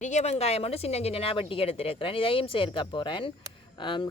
பெரிய வெங்காயம் மட்டும் சின்ன சின்ன வெட்டி எடுத்துருக்கிறேன். இதையும் சேர்க்க போகிறேன்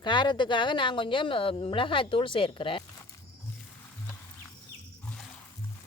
காரத்துக்காக நான் கொஞ்சம் மிளகாய்த்தூள் சேர்க்கிறேன்.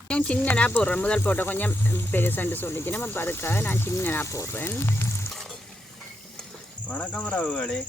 கொஞ்சம் சின்னனாக போடுறேன். முதல் போட்ட கொஞ்சம் பெருசன்ட்டு சொல்லிச்சு நம்ம அதுக்காக நான் சின்னனாக போடுறேன். வணக்கம் ரவுகளே.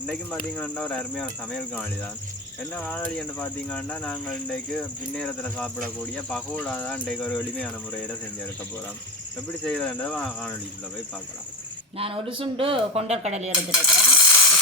இன்றைக்கும் பார்த்தீங்கன்னா ஒரு அருமையான சமையல் காணொளி தான் என்ன காணொளி என்று பார்த்தீங்கன்னா நாங்கள் இன்றைக்கு பின்னேரத்தில் சாப்பிடக்கூடிய பகோடா தான் இன்றைக்கு ஒரு எளிமையான முறையில் செஞ்சு எடுக்க போகிறோம் எப்படி செய்கிறதுன்றதை காணொலிக்குள்ளே போய் பார்க்கலாம். நான் ஒரு சுண்டு கொண்டற்கடலை எடுத்துருக்கேன்.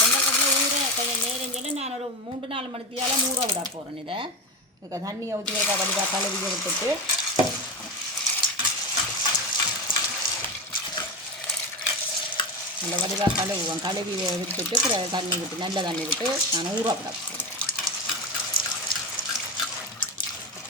கொண்டற்கடலை ஊற கொஞ்சம் நேரம் சொல்லி நான் ஒரு மூன்று நாலு மணித்தியால் ஊற விட போகிறேன் இதை. தண்ணியை ஊற்றி வைக்க வடிவாக கழுவி எடுத்துட்டு. நல்லா வடிவாக கழுவுவோம். கழுவி எடுத்துட்டு பிறகு தண்ணி விட்டு நல்ல தண்ணி விட்டு நான் ஊற விட போகிறேன்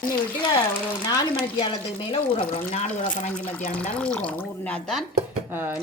தண்ணி விட்டு ஒரு நாலு மணித்தியாலத்துக்கு மேலே ஊற விடணும். நாலு உறக்கம் அஞ்சு மணித்தியாலம் ஊறணும். ஊறினா தான்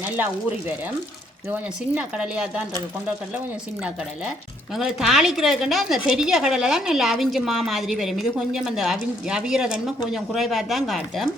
நல்லா ஊறி வரும். இது கொஞ்சம் சின்ன கடலையாக தான் இருக்குது கொண்ட கடலை கொஞ்சம் சின்ன கடலை. எங்களை தாளிக்கிறதுக்குன்னா அந்த பெரிய கடலை தான் நல்லா அவிஞ்ச மா மாதிரி வரும். இது கொஞ்சம் அந்த அவிஞ்சு அவிகிற தன்மை கொஞ்சம் குறைவாக தான் காட்டும்.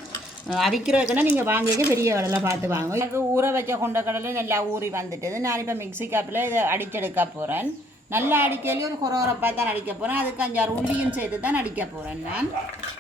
அஹ், அவிக்கிறதுக்குன்னா நீங்கள் வாங்கிக்க பெரிய கடலை பார்த்து வாங்க. எனக்கு ஊற வச்ச கொண்ட கடலை நல்லா ஊறி வந்துட்டது. நான் இப்போ மிக்சி கப்பில் இதை அடிச்செடுக்க போகிறேன் நல்லா அடிக்கலையும் ஒரு குறவரப்பாக தான் அடிக்க போகிறேன் அதுக்கு அஞ்சாறு உள்ளியும் சேர்த்து தான் அடிக்க போகிறேன் நான்.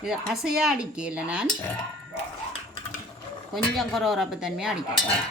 இது அசையாக அடிக்கல நான் கொஞ்சம் குறவரப்பு தன்மையாக அடிக்க போகிறேன்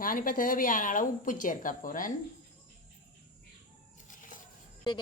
நான் இப்போ தேவையான அளவு உப்பு சேர்க்க போகிறேன்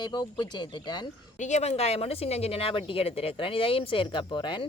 இப்போ உப்பு சேர்த்துட்டேன். பெரிய வெங்காயம் மட்டும் சின்ன சின்னதாக வெட்டி எடுத்துருக்கிறேன். இதையும் சேர்க்க போகிறேன்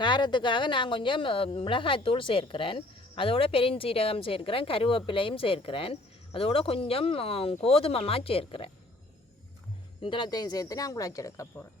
காரத்துக்காக நான் கொஞ்சம் மிளகாய்த்தூள் சேர்க்கிறேன். அதோட பெருஞ்சீரகம் சேர்க்கிறேன் கருவேப்பிலையும் சேர்க்கிறேன். அதோட கொஞ்சம் கோதுமமாக சேர்க்கிறேன். இந்தளத்தையும் சேர்த்து நான் குழாச்செடுக்க போகிறேன்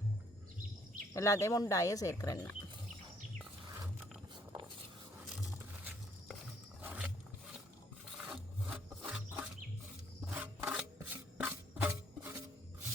எல்லாத்தையும் உண்டாய சேர்க்கிறேன் நான்.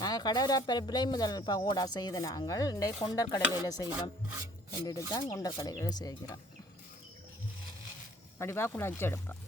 நாங்கள் கடலை பருப்பிலையும் முதல் பகோடா செய்து நாங்கள் இன்றைய கொண்டர் கடலையில் செய்வோம் ரெண்டு தான் உண்டை கடையில் செய்கிறோம் வடிவாக குழச்சி எடுப்போம்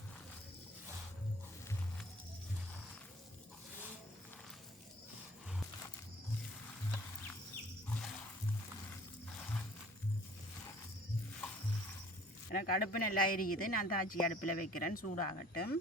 எனக்கு அடுப்பு நல்லா எரியுது. நான் தாச்சி அடுப்பில் வைக்கிறேன். சூடாகட்டும்.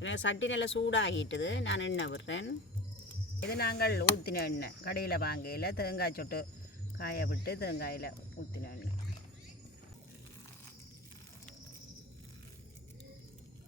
எனக்கு சட்டி நல்லா சூடாகிட்டுது. நான் எண்ணெய் விடுறேன். இது நாங்கள் ஊற்றின எண்ணெய். கடையில் வாங்கையில் தேங்காய் சொட்டு காய விட்டு தேங்காயில் ஊற்றினேன் எண்ணெய்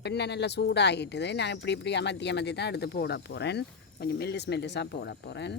எண்ணெய் நல்லா சூடாகிட்டுது. நான் இப்படி இப்படி அமர்த்தி அமர்த்தி தான் எடுத்து போட போகிறேன் கொஞ்சம் மெல்லிஸ் மெல்லிஸாக போட போகிறேன்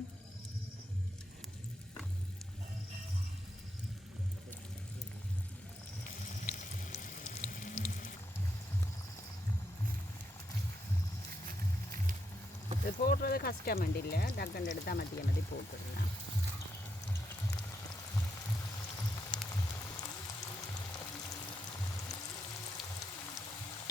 இது போடுறது கஷ்டம் இல்லை டக்குன்னு எடுத்து அமர்த்தி அமர்த்தி போட்டுடலாம்.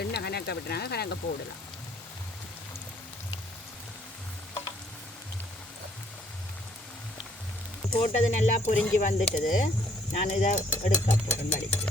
எண்ணெய் கணக்க விட்டுறாங்க கணக்க போடலாம். போட்டது நல்லா பொரிஞ்சு வந்துட்டது. நான் இதை எடுக்க போகிறேன் வடிச்சு.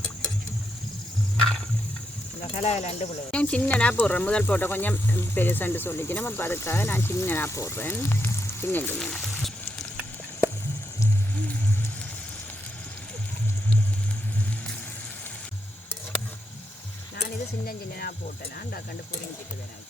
இந்த கடாயில் ரெண்டு பிள்ளை. கொஞ்சம் சின்னனாக போடுறேன். முதல் போட்ட கொஞ்சம் பெருசாண்டு சொல்லிச்சுன்னா நம்ம அதுக்காக நான் சின்னனாக போடுறேன். சின்ன சின்ன. சின்ன சின்னதாக சின்ன இந்த போட்டேன் டக்கண்டு புரிஞ்சிட்டுது எனக்கு.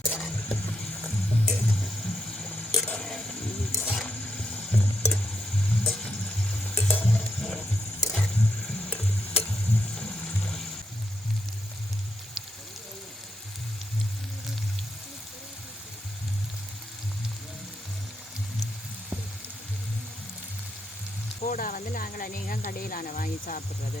போடா வந்து நாங்கள் அநேகம் கடையிலான வாங்கி சாப்பிட்றது.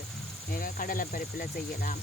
கடலை பருப்பில் செய்யலாம்.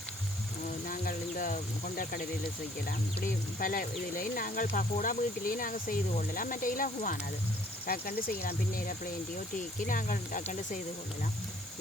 நாங்கள் இந்த கொண்ட கடலையில் செய்யலாம். இப்படி பல இதிலையும் நாங்கள் பக்கோடா வீட்டிலையும் நாங்கள் செய்து கொள்ளலாம். மற்ற இலகுவானது. டக்கண்டு செய்யலாம். பின்னையில் பிளேண்டியோ டீக்கு நாங்கள் டக்கண்டு செய்து கொள்ளலாம்.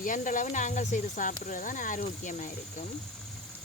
இயன்றளவு நாங்கள் செய்து சாப்பிட்றது தான் ஆரோக்கியமாக இருக்கும்.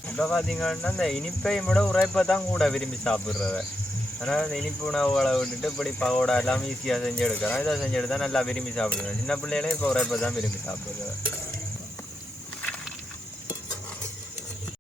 இப்போ பார்த்தீங்கன்னா இந்த இனிப்பை விட உரைப்பை தான் கூட விரும்பி சாப்பிட்றவ ஆனால் இந்த இனிப்பு உணவுகளை விட்டுட்டு இப்படி பகோடா எல்லாம் ஈஸியாக செஞ்சு எடுக்கிறோம் இதை செஞ்சு எடுத்தால் நல்லா விரும்பி சாப்பிடுவேன் சின்ன பிள்ளைகளே இப்போ உரைப்பை தான் விரும்பி சாப்பிட்றவ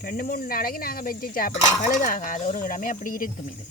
ரெண்டு மூணு நாளைக்கு நாங்கள் வச்சு சாப்பிடலாம் பழுதாகாது. ஒரு கிழமை அப்படி இருக்கும் இது.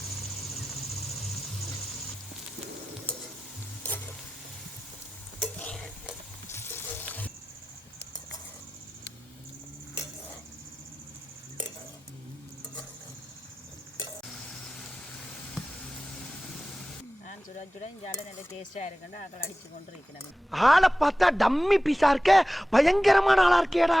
சுட சுட இஞ்சால நல்ல டேஸ்ட்டாக இருக்குன்னு ஆக்கள் அடித்து கொண்டு இருக்கணும் ஆளை பார்த்தா டம்மி பீஸா இருக்க பயங்கரமான ஆளா இருக்கேடா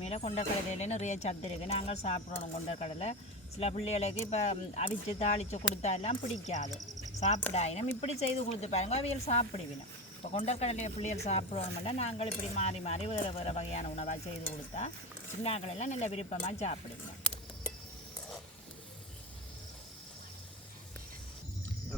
உண்மையில கொண்டக்கடலையில் நிறைய சத்து இருக்குது நாங்கள் சாப்பிட்றோம் கொண்டக்கடலை. சில பிள்ளைகளுக்கு இப்போ அடித்து தாளித்து கொடுத்தா எல்லாம் பிடிக்காது. சாப்பிடாயினம் இப்படி செய்து கொடுத்து பாருங்க அவையில் சாப்பிடுவினும். இப்போ கொண்டக்கடலையை பிள்ளைகள் சாப்பிடுவோம்ல நாங்கள் இப்படி மாறி மாறி வேறு வேறு வகையான உணவாக செய்து கொடுத்தா சின்னாக்களெல்லாம் நல்ல விருப்பமாக சாப்பிடுவோம்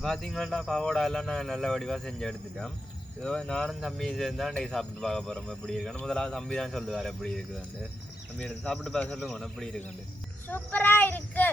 பார்த்தீங்களா பார்த்தீங்கன்னா எல்லாம் நான் நல்ல வடிவாக செஞ்சு எடுத்துட்டேன் இதோ நானும் தம்பி சேர்ந்து இன்றைக்கி சாப்பிட்டு பார்க்க போகிறோம் எப்படி இருக்குன்னு. முதலாவது தம்பி தான் சொல்லுவார் எப்படி இருக்குதுன்னு. தம்பி எடுத்து சாப்பிட்டு பார்க்க சொல்லுங்க எப்படி இருக்குன்னு. சூப்பரா இருக்கு.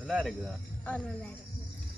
நல்லா இருக்குதா? இருக்கு.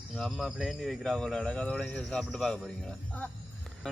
உங்கள் அம்மா பிளேண்டி வைக்கிறா போல அடக்கு அதோட சாப்பிட்டு பார்க்க போகிறீங்களா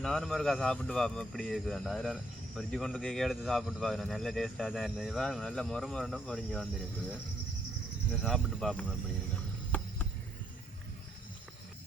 நானும் இருக்கா சாப்பிட்டு பார்ப்போம் எப்படி இருக்குதாண்டா அதில் பொரிச்சு கொண்டு கேக்க எடுத்து சாப்பிட்டு பார்க்குறேன் நல்ல டேஸ்ட்டாக தான் இருந்தது. பாருங்க நல்ல முறை முரண்டும் பொரிஞ்சு வந்துருக்குது. இதை சாப்பிட்டு பார்ப்போம் எப்படி இருக்குன்னு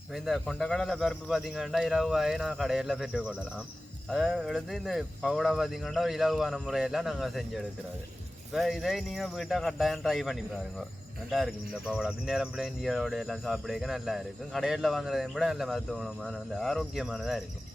இப்போ இந்த கொண்டக்கடலை பருப்பு பார்த்தீங்கன்னா இலகுவாயே நான் கடையில் பெற்று கொள்ளலாம் அதை எடுத்து இந்த பவுடா பார்த்தீங்கன்னா ஒரு இலகுவான முறையெல்லாம் நாங்கள் செஞ்சு எடுக்கிறது. இப்போ இதே நீங்கள் வீட்டை கட்டாயம் ட்ரை பண்ணி பாருங்க. நல்லா இருக்கும் இந்த பவுடா பின்னேரம் பிள்ளைந்தியோட எல்லாம் சாப்பிடக்க நல்லா இருக்கும். கடையில் வாங்குறதை விட நல்ல மருத்துவ அந்த ஆரோக்கியமானதாக இருக்கும்.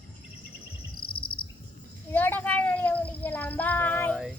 இதோட காணொலியை முடிக்கலாம். பாய்